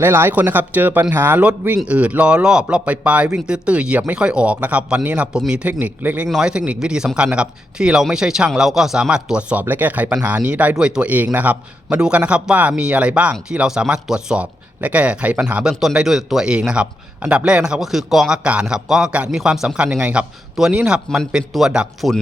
หลายๆ คนนะครับเจอปัญหารถวิ่งอืดรอรอบรอบไปปลายวิ่งตื้อๆเหยียบไม่ค่อยออกนะครับวันนี้นะครับผมมีเทคนิคเล็กๆน้อยเทคนิควิธีสำคัญนะครับที่เราไม่ใช่ช่างเราก็สามารถตรวจสอบและแก้ไขปัญหานี้ได้ด้วยตัวเองนะครับมาดูกันนะครับว่ามีอะไรบ้างที่เราสามารถตรวจสอบ และแก้ไขปัญหาเบื้องต้นได้ด้วยตัวเองนะครับอันดับแรกนะครับก็คือกองอากาศครับกองอากาศมีความสำคัญยังไงครับตัวนี้นะครับมันเป็นตัวดักฝุ่น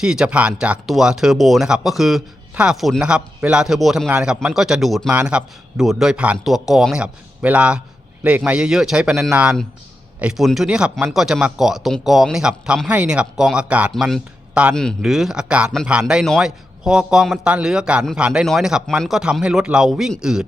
ที่จะผ่านจากตัวเทอร์โบนะครับก็คือ ถ้าฝุ่นนะครับ เวลาเทอร์โบทำงานนะครับ มันก็จะดูดมานะครับ ดูดโดยผ่านตัวกรองนะครับ เวลาเลขมาเยอะๆ ใช้ไปนานๆ ไอ้ฝุ่นชุดนี้ครับ มันก็จะมาเกาะตรงกรองนี่ครับทำให้นี่ครับกรองอากาศมันตัน หรืออากาศมันผ่านได้น้อย พอกรองมันตันหรืออากาศมันผ่านได้น้อยนะครับ มันก็ทำให้รถเราวิ่งอืด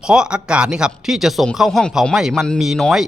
เพราะอากาศนี่ครับที่จะส่งเข้าห้องเผาไหม้มันมีน้อย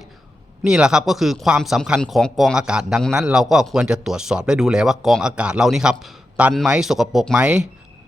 นี่แหละครับก็คือความสำคัญของกรองอากาศดังนั้น เราก็ควรจะตรวจสอบและดูแลว่ากรองอากาศเรานี่ครับ ตันไหมสกปรกไหม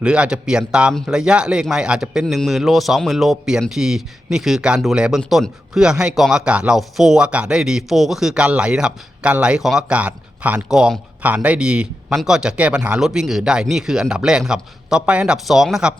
หรืออาจจะเปลี่ยนตามระยะเลขไมล์อาจจะเป็น 1 0,000 โล 20,000 โลเปลี่ยนที นี่คือการดูแลเบื้องต้น เพื่อให้กองอากาศเราโฟอากาศได้ดีโฟก็คือการไหลนะครับ การไหลของอากาศผ่านกองผ่านได้ดี มันก็จะแก้ปัญหารถวิ่งอื่นได้ นี่คืออันดับแรกนะครับ ต่อไปอันดับสองนะครับ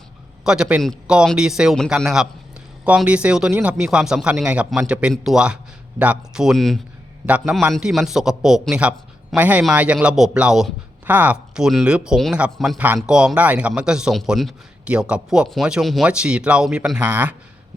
ก็จะเป็นกองดีเซลเหมือนกันนะครับ กองดีเซลตัวนี้ครับมีความสำคัญยังไงครับ มันจะเป็นตัวดักฝุ่นดักน้ำมันที่มันสกปรกนี่ครับไม่ให้มายังระบบเรา ถ้าฝุ่นหรือผงนะครับมันผ่านกรองได้นะครับ มันก็จะส่งผลเกี่ยวกับพวกหัวชงหัวฉีดเรามีปัญหา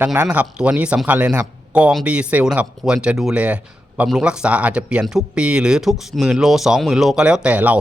ดังนั้นนะครับ ตัวนี้สำคัญเลยนะครับกรองดีเซลนะครับ ควรจะดูแลบำรุงรักษาอาจจะเปลี่ยนทุกปีหรือทุกหมื่นโลสองหมื่นโลก็แล้วแต่เรา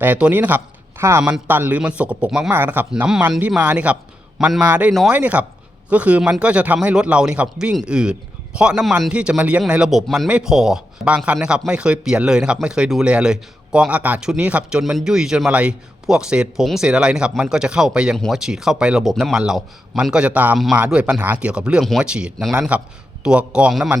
แต่ตัวนี้นะครับ ถ้ามันตันหรือมันสกปรกมากๆนะครับ น้ำมันที่มานี่ครับ มันมาได้น้อยนี่ครับ ก็คือมันก็จะทำให้รถเรานี่ครับวิ่งอืด เพราะน้ำมันที่จะมาเลี้ยงในระบบมันไม่พอ บางคันนะครับไม่เคยเปลี่ยนเลยนะครับไม่เคยดูแลเลย กองอากาศชุดนี้ครับจนมันยุ่ยจนมาอะไร พวกเศษผงเศษอะไรนะครับมันก็จะเข้าไปยังหัวฉีดเข้าไประบบน้ำมันเรา มันก็จะตามมาด้วยปัญหาเกี่ยวกับเรื่องหัวฉีดดังนั้นครับตัวกองน้ำมัน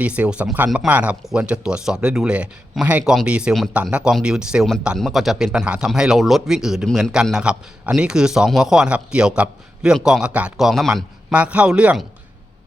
ดีเซลสำคัญมากๆครับควรจะตรวจสอบและดูแลไม่ให้กองดีเซลมันตัน ถ้ากองดีเซลมันตันมันก็จะเป็นปัญหาทำให้เราลดวิ่งอืดเหมือนกันนะครับ อันนี้คือ 2 หัวข้อนะครับเกี่ยวกับเรื่องกองอากาศกองน้ำมัน มาเข้าเรื่อง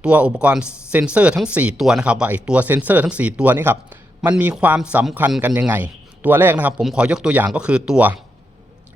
ตัวอุปกรณ์เซ็นเซอร์ทั้ง 4 ตัวนะครับว่าไอตัวเซ็นเซอร์ทั้ง 4 ตัวนี้ครับมันมีความสำคัญกันยังไง ตัวแรกนะครับผมขอยกตัวอย่างก็คือตัว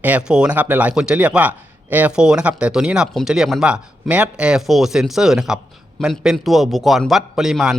Air 4นะครับหลายๆคนจะเรียกว่า Air 4นะครับแต่ตัวนี้นะครับผมจะเรียกมันว่า Mass Air 4 Sensor นะครับมันเป็นตัวอุปกรณ์วัดปริมาณ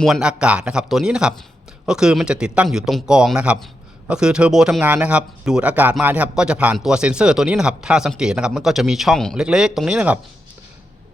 มวลอากาศนะครับ ตัวนี้นะครับก็คือมันจะติดตั้งอยู่ตรงกองนะครับ ก็คือเทอร์โบทำงานนะครับดูดอากาศมานะครับก็จะผ่านตัวเซ็นเซอร์ตัวนี้นะครับถ้าสังเกตนะครับมันก็จะมีช่องเล็ก ๆ ตรงนี้นะครับ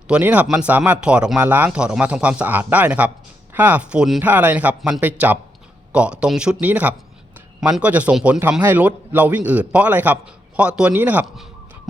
ตัวนี้นะครับมันสามารถถอดออกมาล้างถอดออกมาทำความสะอาดได้นะครับ ถ้าฝุ่นถ้าอะไรนะครับ มันไปจับเกาะตรงชุดนี้นะครับ มันก็จะส่งผลทำให้รถเราวิ่งอืดเพราะอะไรครับ เพราะตัวนี้นะครับ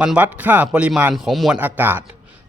มันวัดค่าปริมาณของมวลอากาศ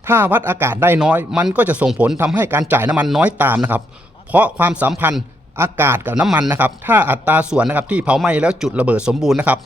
ถ้าวัดอากาศได้น้อย มันก็จะส่งผลทำให้การจ่ายน้ำมันน้อยตามนะครับ เพราะความสัมพันธ์อากาศกับน้ำมันนะครับ ถ้าอัตราส่วนนะครับที่เผาไหม้แล้วจุดระเบิดสมบูรณ์นะครับ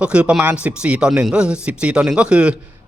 ก็คือประมาณ 14 ต่อ 1 ก็คือ 14 ต่อ 1 ก็คือ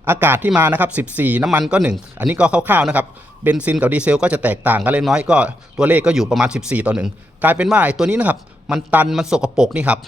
อากาศที่มานะครับ 14 น้ำมันก็ 1 อันนี้ก็คร่าวๆนะครับ เบนซินกับดีเซลก็จะแตกต่างกันเล็กน้อยก็ตัวเลขก็อยู่ประมาณ 14 ต่อ 1 กลายเป็นว่าไอ้ตัวนี้นะครับ มันตันมันสกปรกนี่ครับ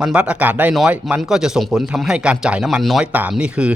มันวัดอากาศได้น้อย มันก็จะส่งผลทำให้การจ่ายน้ำมันน้อยตามนี่คือ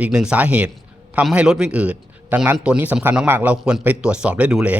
อีกหนึ่งสาเหตุทำให้รถวิ่งอืด ดังนั้นตัวนี้สำคัญมากๆ เราควรไปตรวจสอบและดูแลย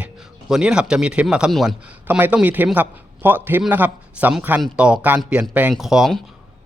ตัวนี้นะครับจะมีเทมมาคำนวณทำไมต้องมีเทมครับ เพราะเทมนะครับสำคัญต่อการเปลี่ยนแปลงของ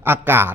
อากาศ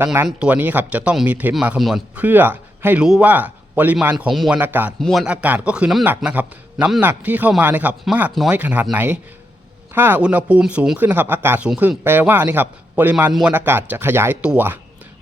ดังนั้นตัวนี้ครับจะต้องมีเทมมาคำนวณเพื่อให้รู้ว่าปริมาณของมวลอากาศ มวลอากาศก็คือน้ำหนักนะครับ น้ำหนักที่เข้ามานะครับมากน้อยขนาดไหน ถ้าอุณหภูมิสูงขึ้นนะครับอากาศสูงขึ้นแปลว่านี่ครับปริมาณมวลอากาศจะขยายตัว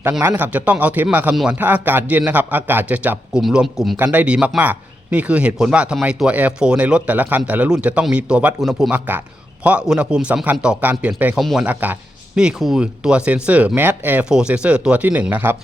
ดังนั้นนะครับจะต้องเอาเทมมาคำนวณถ้าอากาศเย็นนะครับ อากาศจะจับกลุ่มรวมกลุ่มกันได้ดีมากๆ นี่คือเหตุผลว่าทำไมตัว Air 4ในรถแต่ละคันแต่ละรุ่นจะต้องมีตัววัดอุณหภูมิอากาศ เพราะอุณหภูมิสำคัญต่อการเปลี่ยนแปลงของมวลอากาศ นี่คือตัวเซนเซอร์ Mass Air 4 Sensor ตัวที่1นะครับ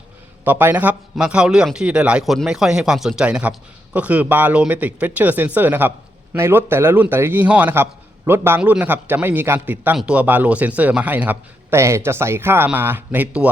ต่อไปนะครับมาเข้าเรื่องที่หลายๆคนไม่ค่อยให้ความสนใจนะครับ ก็คือ Barometric Pressure Sensor นะครับ ในรถแต่ละรุ่นแต่ละยี่ห้อนะครับ รถบางรุ่นนะครับจะไม่มีการติดตั้งตัวบาโลเซนเซอร์มาให้นะครับ แต่จะใส่ค่ามาในตัว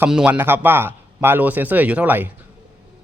คำนวณนะครับว่าบาโลเซนเซอร์อยู่เท่าไหร่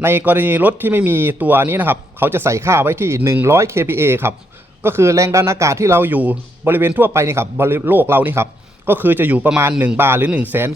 ในกรณีรถที่ไม่มีตัวนี้นะครับ เขาจะใส่ค่าไว้ที่ 100 kPa ครับ ก็คือแรงดันอากาศที่เราอยู่บริเวณทั่วไปนี่ครับบริโลกเรานี่ครับก็คือจะอยู่ประมาณ 1 บาร์หรือ1 0 0 0 0แสน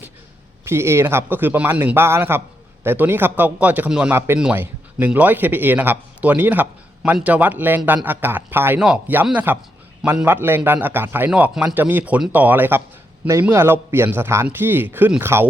PA นะครับก็คือประมาณ 1 บาร์นะครับแต่ตัวนี้ครับเขาก็จะคำนวณมาเป็นหน่วย 100 kPa นะครับตัวนี้นะครับมันจะวัดแรงดันอากาศภายนอกย้ำนะครับ มันวัดแรงดันอากาศภายนอก มันจะมีผลต่ออะไรครับ ในเมื่อเราเปลี่ยนสถานที่ขึ้นเขา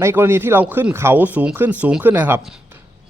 ในกรณีที่เราขึ้นเขาสูงขึ้นสูงขึ้นนะครับ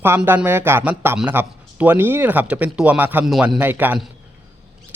ความดันบรรยากาศมันต่ำนะครับ ตัวนี้นี่นะครับจะเป็นตัวมาคำนวณในการ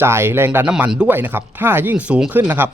จ่ายแรงดันน้ำมันด้วยนะครับ ถ้ายิ่งสูงขึ้นนะครับ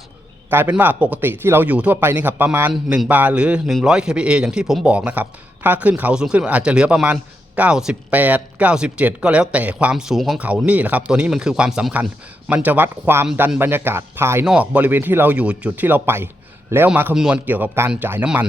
กลายเป็นว่าปกติที่เราอยู่ทั่วไปนี่ครับประมาณ 1 บาร์หรือ 100 kPa อย่างที่ผมบอกนะครับ ถ้าขึ้นเขาสูงขึ้นอาจจะเหลือประมาณ 98 97 ก็แล้วแต่ความสูงของเขานี่แหละครับ ตัวนี้มันคือความสำคัญ มันจะวัดความดันบรรยากาศภายนอกบริเวณที่เราอยู่จุดที่เราไป แล้วมาคำนวณเกี่ยวกับการจ่ายน้ำมัน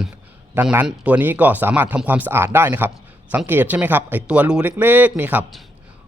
ดังนั้นตัวนี้ก็สามารถทำความสะอาดได้นะครับ สังเกตใช่ไหมครับไอตัวรูเล็กๆนี่ครับ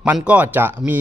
มันก็จะมี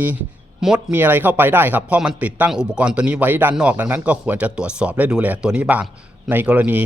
มดมีอะไรเข้าไปได้ครับ เพราะมันติดตั้งอุปกรณ์ตัวนี้ไว้ด้านนอก ดังนั้นก็ควรจะตรวจสอบและดูแลตัวนี้บ้าง ในกรณี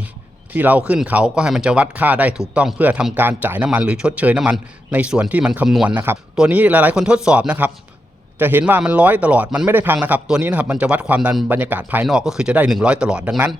ที่เราขึ้นเขาก็ให้มันจะวัดค่าได้ถูกต้องเพื่อทำการจ่ายน้ำมันหรือชดเชยน้ำมัน ในส่วนที่มันคำนวณนะครับ ตัวนี้หลายๆคนทดสอบนะครับ จะเห็นว่ามันร้อยตลอดมันไม่ได้พังนะครับ ตัวนี้นะครับมันจะวัดความดันบรรยากาศภายนอกก็คือจะได้ 100 ตลอดดังนั้น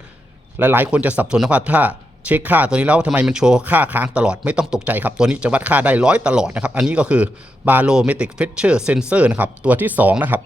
หลายๆ คนจะสับสนนะครับถ้า เช็คค่าตัวนี้แล้วทำไมมันโชว์ค่าค้างตลอดไม่ต้องตกใจครับ ตัวนี้จะวัดค่าได้ร้อยตลอดนะครับ อันนี้ก็คือ barometric pressure sensor นะครับ ตัวที่ 2 นะครับ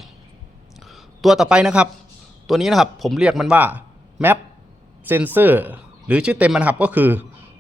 ตัวต่อไปนะครับ ตัวนี้นะครับผมเรียกมันว่า map sensor หรือชื่อเต็มมันครับก็คือ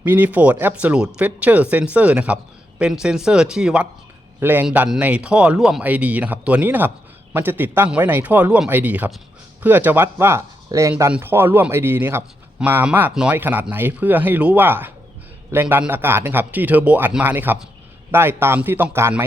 Minifold Absolute Pressure Sensor นะครับ เป็นเซนเซอร์ที่วัดแรงดันในท่อร่วม ID นะครับ ตัวนี้นะครับมันจะติดตั้งไว้ในท่อร่วม ID ครับ เพื่อจะวัดว่าแรงดันท่อร่วม ID นี้ครับ มามากน้อยขนาดไหน เพื่อให้รู้ว่าแรงดันอากาศนะครับที่เทอร์โบอัดมานี่ครับได้ตามที่ต้องการไหม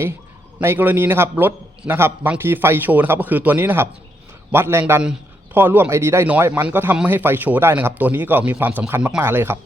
ในกรณีนะครับรถนะครับบางทีไฟโชว์นะครับก็คือตัวนี้นะครับ วัดแรงดันท่อร่วม ID ได้น้อย มันก็ทำให้ไฟโชว์ได้นะครับ ตัวนี้ก็มีความสำคัญมากๆเลยครับ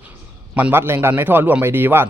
มันวัดแรงดันในท่อร่วม ID ว่า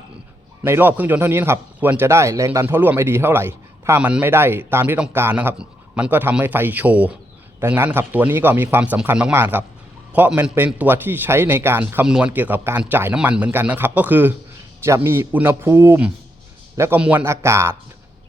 ในรอบเครื่องยนต์เท่านี้นครับควรจะได้แรงดันท่อร่วม ID เท่าไหร่ ถ้ามันไม่ได้ตามที่ต้องการนะครับ มันก็ทำให้ไฟโชว์ดังนั้นครับตัวนี้ก็มีความสำคัญมากๆครับ เพราะมันเป็นตัวที่ใช้ในการคำนวณเกี่ยวกับการจ่ายน้ำมันเหมือนกันนะครับ ก็คือจะมีอุณหภูมิ แล้วก็มวลอากาศ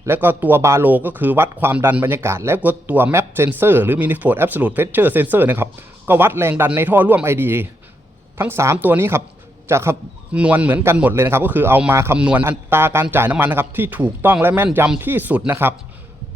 แล้วก็ตัวบาโลก็คือวัดความดันบรรยากาศ แล้วก็ตัว map sensor หรือ manifold absolute pressure sensor นะครับก็วัดแรงดันในท่อร่วม ID ทั้ง 3 ตัวนี้ครับจะคำนวณเหมือนกันหมดเลยนะครับ ก็คือเอามาคำนวณอัตราการจ่ายน้ำมันนะครับ ที่ถูกต้องและแม่นยำที่สุดนะครับ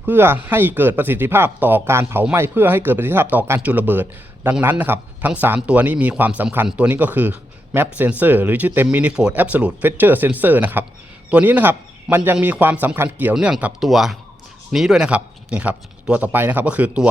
เพื่อให้เกิดประสิทธิภาพต่อการเผาไหม้เพื่อให้เกิดประสิทธิภาพต่อการจุดระเบิด ดังนั้นนะครับ ทั้ง 3 ตัวนี้มีความสำคัญตัวนี้ก็คือ map sensor หรือชื่อเต็ม manifold absolute pressure sensor นะครับ ตัวนี้นะครับมันยังมีความสำคัญเกี่ยวเนื่องกับตัวนี้ด้วยนะครับนี่ครับตัวต่อไปนะครับก็คือตัว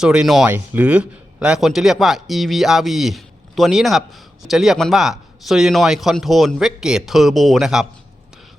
solenoid หรือหลายคนจะเรียกว่า EVRV ตัวนี้นะครับจะเรียกมันว่า solenoid control weighted turbo นะครับ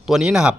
ตัวนี้นะครับ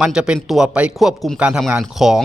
มันจะเป็นตัวไปควบคุมการทำงานของ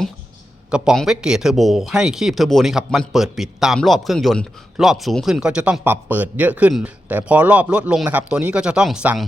กระป๋องเวกเกตเทอร์โบให้คีบเทอร์โบนี้ครับมันเปิดปิดตามรอบเครื่องยนต์ รอบสูงขึ้นก็จะต้องปรับเปิดเยอะขึ้น แต่พอรอบลดลงนะครับตัวนี้ก็จะต้องสั่ง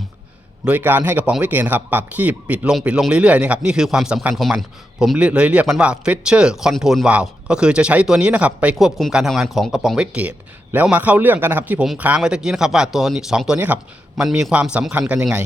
โดยการให้กระป๋องเวกเกตนะครับปรับคีบปิดลงปิดลงเรื่อยๆนะครับนี่คือความสำคัญของมัน ผมเลยเรียกมันว่า Fetcher Control Valve ก็คือจะใช้ตัวนี้นะครับไปควบคุมการทำงานของกระป๋องเวกเกตแล้วมาเข้าเรื่องกันนะครับที่ผมค้างไว้ตะกี้นะครับว่าตัวสองตัวนี้ครับมันมีความสำคัญกันยังไง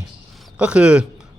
ก็คือ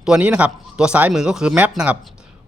ตัวนี้นะครับตัวซ้ายมือก็คือแมปนะครับ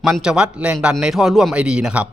มันจะวัดแรงดันในท่อร่วม ID นะครับ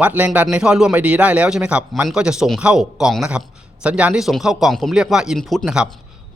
วัดแรงดันในท่อร่วม ID ได้แล้วใช่ไหมครับ มันก็จะส่งเข้ากล่องนะครับ สัญญาณที่ส่งเข้ากล่องผมเรียกว่า Input นะครับ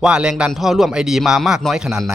ว่าแรงดันท่อร่วม ID มามากน้อยขนาดไหน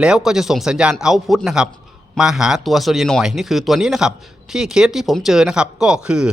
แล้วก็จะส่งสัญญาณ Output นะครับ มาหาตัวโซลีนอยนี่คือตัวนี้นะครับ ที่เคสที่ผมเจอนะครับ ก็คือ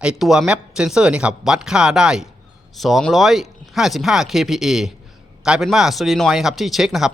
ไอตัว Map Sensor นี่ครับ วัดค่าได้ 255 kPa กลายเป็นว่าโซลีนอยครับที่เช็คนะครับ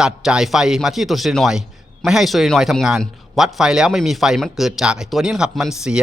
ตัดจ่ายไฟมาที่ตัวโซลีนอย ไม่ให้โซลีนอยด์ทำงาน วัดไฟแล้วไม่มีไฟมันเกิดจากไอ้ตัวนี้นะครับมันเสีย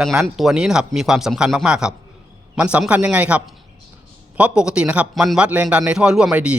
ดังนั้นตัวนี้นะครับมีความสำคัญมากๆครับ มันสำคัญยังไงครับ เพราะปกตินะครับมันวัดแรงดันในท่อร่วมไอดี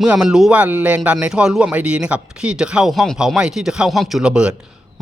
เมื่อมันรู้ว่าแรงดันในท่อร่วมไอดีนะครับที่จะเข้าห้องเผาไหม้ที่จะเข้าห้องจุดระเบิด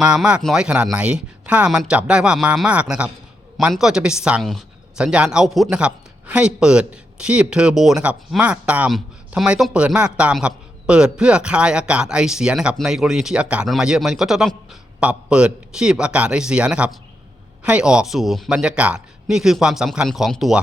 มามากน้อยขนาดไหน ถ้ามันจับได้ว่ามามากนะครับ มันก็จะไปสั่งสัญญาณเอาพุทนะครับให้เปิดคีบเทอร์โบนะครับมากตามทำไมต้องเปิดมากตามครับ เปิดเพื่อคลายอากาศไอเสียนะครับในกรณีที่อากาศมันมาเยอะมันก็จะต้องปรับเปิดคีบอากาศไอเสียนะครับ ให้ออกสู่บรรยากาศนี่คือความสำคัญของตัว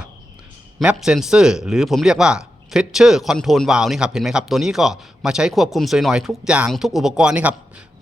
Map Sensor หรือผมเรียกว่า Pressure Control Valve นี่ครับเห็นไหมครับ ตัวนี้ก็มาใช้ควบคุมซอยหน่อยทุกอย่างทุกอุปกรณ์นี่ครับ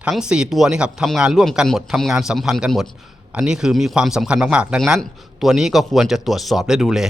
ทั้ง 4 ตัวนี่ครับทำงานร่วมกันหมดทำงานสัมพันธ์กันหมด อันนี้คือมีความสำคัญมากๆ ดังนั้น ตัวนี้ก็ควรจะตรวจสอบและดูแล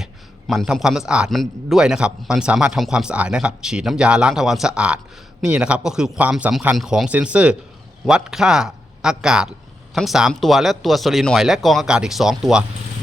มันทำความสะอาดมันด้วยนะครับ มันสามารถทำความสะอาดนะครับ ฉีดน้ำยาล้างทำความสะอาดนี่นะครับ ก็คือความสำคัญของเซ็นเซอร์ วัดค่าอากาศทั้ง 3 ตัวและตัวโซลีนอยและกองอากาศอีก 2 ตัว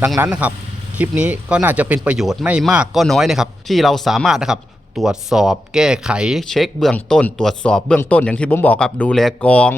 ดังนั้นนะครับ คลิปนี้ก็น่าจะเป็นประโยชน์ไม่มากก็น้อยนะครับ ที่เราสามารถนะครับตรวจสอบแก้ไขเช็คเบื้องต้น ตรวจสอบเบื้องต้นอย่างที่ผมบอกครับดูแลกอง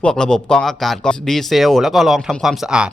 พวกระบบกองอากาศกองดีเซล แล้วก็ลองทำความสะอาด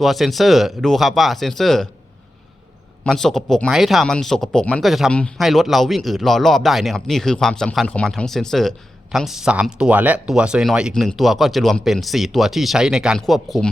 ตัวเซ็นเซอร์ ดูครับว่าเซ็นเซอร์ มันสกปรกไหมถ้ามันสกปรกมันก็จะทำให้รถเราวิ่งอืดรอรอบได้เนี่ยครับนี่คือความสำคัญของมันทั้งเซ็นเซอร์ ทั้ง 3 ตัวและตัวโซยนอยอีก 1 ตัวก็จะรวมเป็น 4 ตัวที่ใช้ในการควบคุม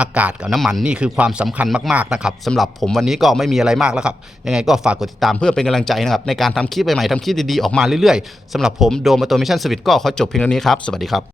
อากาศกับน้ำมันนี่คือความสำคัญมากๆนะครับสำหรับผมวันนี้ก็ไม่มีอะไรมากแล้วครับ ยังไงก็ฝากกดติดตามเพื่อเป็นกำลังใจนะครับในการทำคลิปใหม่ๆทำคลิปดีๆออกมาเรื่อยๆสำหรับผมโดมอโตเมชันสวิตก็ขอจบเพียงเท่านี้ครับ สวัสดีครับ